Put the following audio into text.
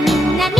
みんなみ